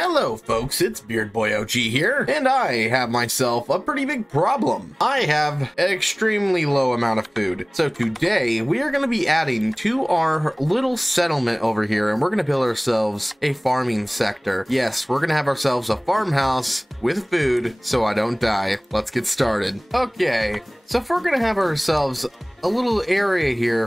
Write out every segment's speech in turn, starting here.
Hello folks, it's Beardboi OG here, and I have myself a pretty big problem. I have an extremely low amount of food. So today, we are going to be adding to our little settlement over here, and we're going to build ourselves a farming sector. Yes, we're going to have ourselves a farmhouse with food, so I don't die. Let's get started. Okay, so if we're going to have ourselves a little area here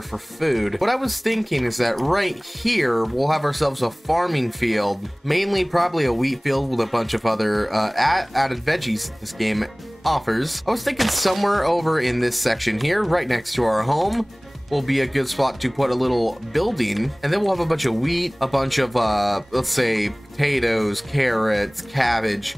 for food. What I was thinking is that right here, we'll have ourselves a farming field, mainly probably a wheat field with a bunch of other uh, added veggies this game offers. I was thinking somewhere over in this section here, right next to our home, will be a good spot to put a little building and then we'll have a bunch of wheat a bunch of uh let's say potatoes carrots cabbage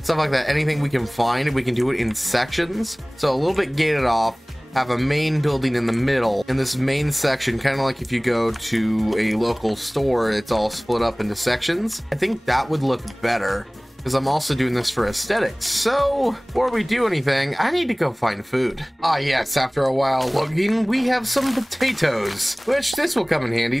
stuff like that anything we can find we can do it in sections so a little bit gated off have a main building in the middle. In this main section, kind of like if you go to a local store, it's all split up into sections. I think that would look better because I'm also doing this for aesthetics. So before we do anything, I need to go find food. Ah yes, after a while looking, we have some potatoes, which this will come in handy.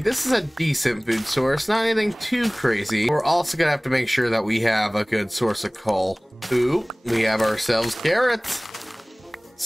This is a decent food source, not anything too crazy. We're also gonna have to make sure that we have a good source of coal. Ooh, we have ourselves carrots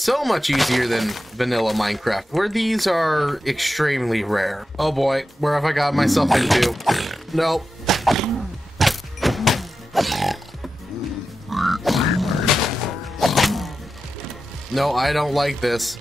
so much easier than vanilla Minecraft, where these are extremely rare. Oh boy, where have I got myself into? Nope. No, I don't like this.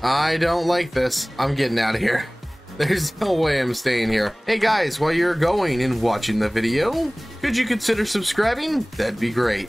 I don't like this. I'm getting out of here. There's no way I'm staying here. Hey guys, while you're going and watching the video, could you consider subscribing? That'd be great.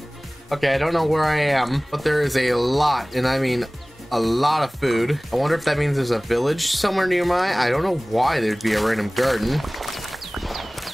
Okay, I don't know where I am, but there is a lot, and I mean a lot of food. I wonder if that means there's a village somewhere nearby. I don't know why there'd be a random garden.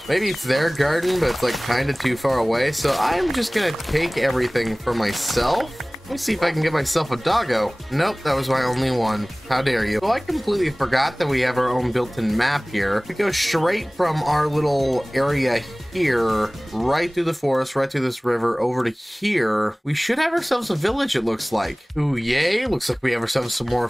Maybe it's their garden, but it's like kind of too far away. So I'm just gonna take everything for myself. Let me see if I can get myself a doggo. Nope, that was my only one. How dare you. So I completely forgot that we have our own built-in map here. We go straight from our little area here, right through the forest, right through this river, over to here. We should have ourselves a village, it looks like. Ooh, yay. Looks like we have ourselves some more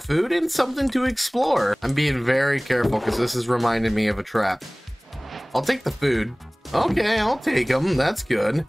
food and something to explore. I'm being very careful because this is reminding me of a trap. I'll take the food. Okay, I'll take them. That's good.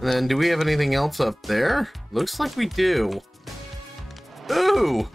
And then do we have anything else up there? Looks like we do. Ooh!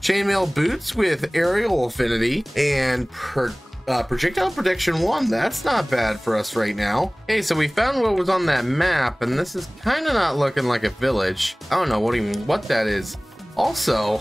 Chainmail boots with aerial affinity and per, uh, projectile protection one. That's not bad for us right now. Hey, so we found what was on that map, and this is kind of not looking like a village. I don't know what even what that is. Also,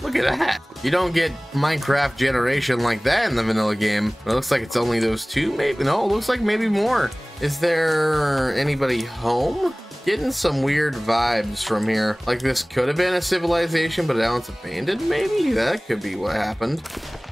look at that. You don't get Minecraft generation like that in the vanilla game. It looks like it's only those two, maybe. No, it looks like maybe more. Is there anybody home? Getting some weird vibes from here. Like this could have been a civilization, but now it's abandoned, maybe? That could be what happened.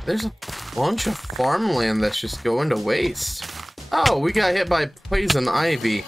There's a bunch of farmland that's just going to waste. Oh, we got hit by poison ivy.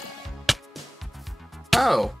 Oh.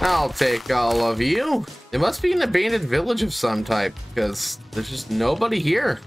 I'll take all of you. It must be an abandoned village of some type, because there's just nobody here.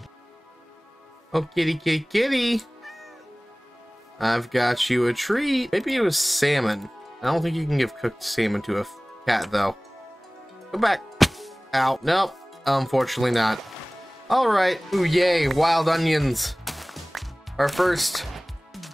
Oh, kitty, kitty, kitty. I've got you a treat. Maybe it was salmon. I don't think you can give cooked salmon to a cat, though. Go back. Out. Nope. Unfortunately not. Alright. Ooh, yay. Wild onions. Our first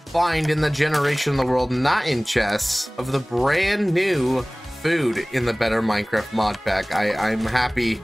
find in the generation of the world, not in chess, of the brand new food in the Better Minecraft mod pack. I, I'm happy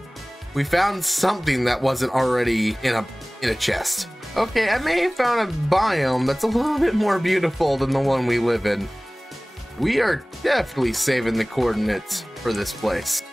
we found something that wasn't already in a in a chest. Okay, I may have found a biome that's a little bit more beautiful than the one we live in. We are definitely saving the coordinates for this place.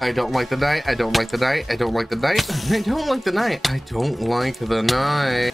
I don't like the night, I don't like the night, I don't like the night, I don't like the night, I don't like the night.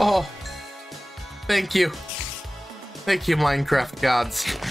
Oh, thank you. Thank you, Minecraft gods.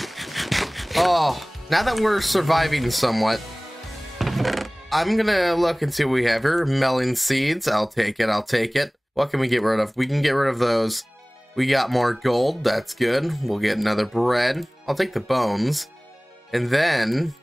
Oh, now that we're surviving somewhat, I'm gonna look and see what we have here. Melon seeds. I'll take it. I'll take it. What can we get rid of? We can get rid of those. We got more gold. That's good. We'll get another bread. I'll take the bones. And then...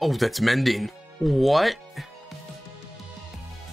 Oh, that's mending. What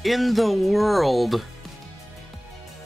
in the world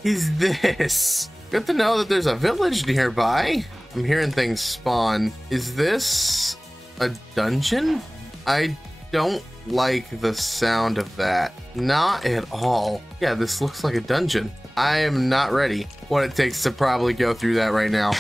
is this? Good to know that there's a village nearby. I'm hearing things spawn. Is this a dungeon? I don't like the sound of that. Not at all. Yeah, this looks like a dungeon. I am not ready. What it takes to probably go through that right now.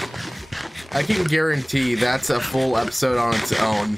I can guarantee that's a full episode on its own.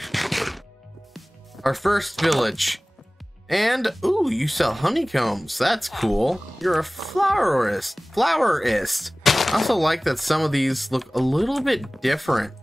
Our first village. And, ooh, you sell honeycombs. That's cool. You're a flowerist. Flowerist. I also like that some of these look a little bit different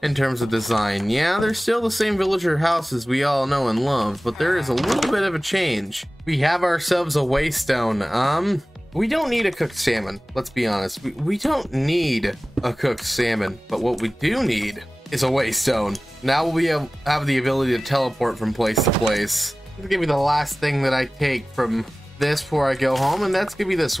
in terms of design. Yeah, they're still the same villager houses we all know and love, but there is a little bit of a change. We have ourselves a waystone. Um, we don't need a cooked salmon, let's be honest. We, we don't need a cooked salmon, but what we do need is a waystone. Now we have, have the ability to teleport from place to place. This give me the last thing that I take from this before I go home, and that's gonna be this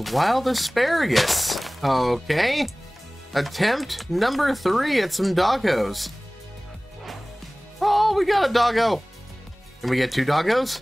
wild asparagus. Okay. Attempt number three at some doggos. Oh, we got a doggo. Can we get two doggos?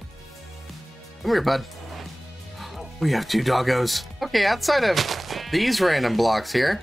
Come here, bud. We have two doggos. Okay, outside of these random blocks here,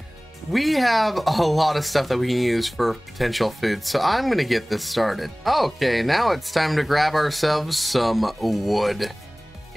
we have a lot of stuff that we can use for potential food, so I'm gonna get this started. Okay, now it's time to grab ourselves some wood.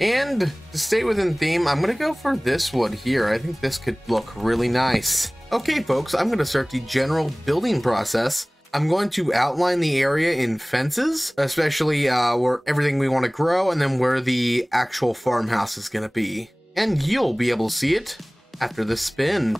And to stay within theme, I'm gonna go for this wood here. I think this could look really nice. Okay, folks, I'm gonna start the general building process. I'm going to outline the area in fences, especially uh, where everything we want to grow and then where the actual farmhouse is going to be. And you'll be able to see it after the spin.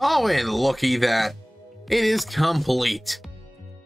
Oh, and looky that. It is complete.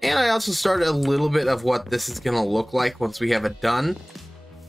And I also started a little bit of what this is going to look like once we have it done.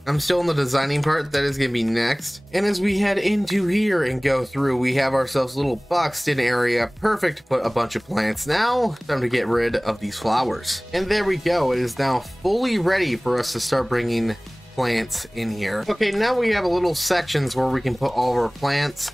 I'm still in the designing part, that is going to be next. And as we head into here and go through, we have ourselves a little boxed in area, perfect to put a bunch of plants. Now, time to get rid of these flowers. And there we go, it is now fully ready for us to start bringing plants in here. Okay, now we have a little sections where we can put all of our plants.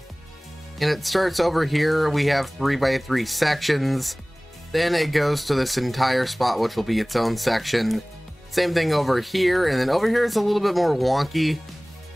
And it starts over here, we have three by three sections. Then it goes to this entire spot, which will be its own section. Same thing over here, and then over here it's a little bit more wonky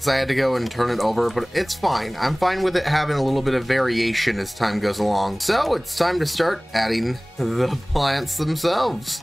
because I had to go and turn it over, but it's fine. I'm fine with it having a little bit of variation as time goes along. So it's time to start adding the plants themselves.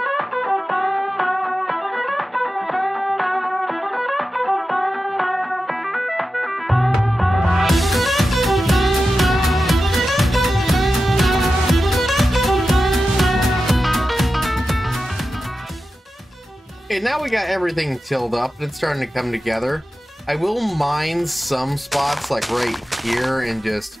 Okay, now we got everything tilled up and it's starting to come together. I will mine some spots like right here and just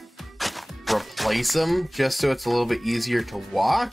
replace them just so it's a little bit easier to walk.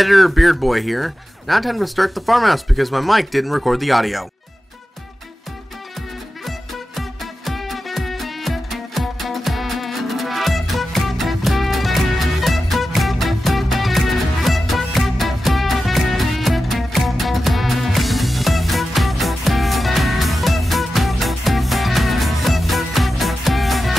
Editor Beardboi here. Now time to start the farmhouse because my mic didn't record the audio.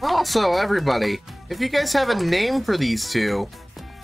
Also, everybody, if you guys have a name for these two,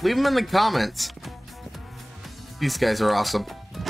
leave them in the comments. These guys are awesome.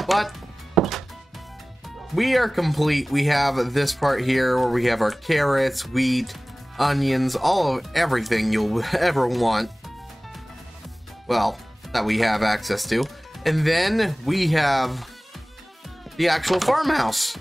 But we are complete. We have this part here where we have our carrots, wheat, onions, all of everything you'll ever want. Well, that we have access to. And then we have the actual farmhouse,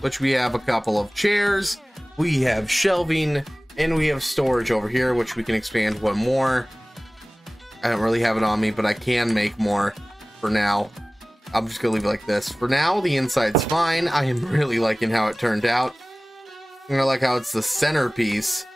which we have a couple of chairs, we have shelving, and we have storage over here, which we can expand one more. I don't really have it on me, but I can make more for now. I'm just gonna leave it like this. For now, the inside's fine. I am really liking how it turned out. And I like how it's the centerpiece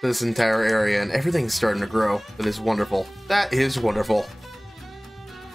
to this entire area, and everything's starting to grow. That is wonderful. That is wonderful.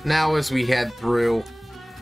Now, as we head through,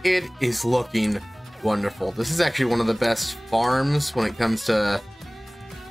it is looking wonderful. This is actually one of the best farms when it comes to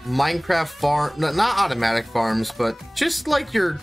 Minecraft farm, not automatic farms, but just like your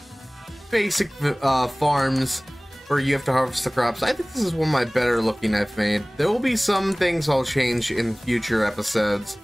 basic uh, farms where you have to harvest the crops. I think this is one of my better looking I've made. There will be some things I'll change in future episodes,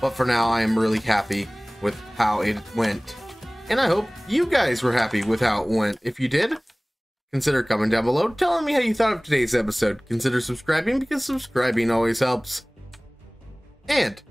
but for now I am really happy with how it went. And I hope you guys were happy with how it went. If you did, consider comment down below telling me how you thought of today's episode. Consider subscribing because subscribing always helps. And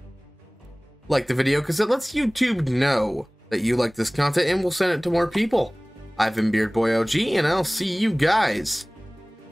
like the video because it lets YouTube know that you like this content and we'll send it to more people. I've been Beardboi OG and I'll see you guys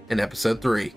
in episode 3.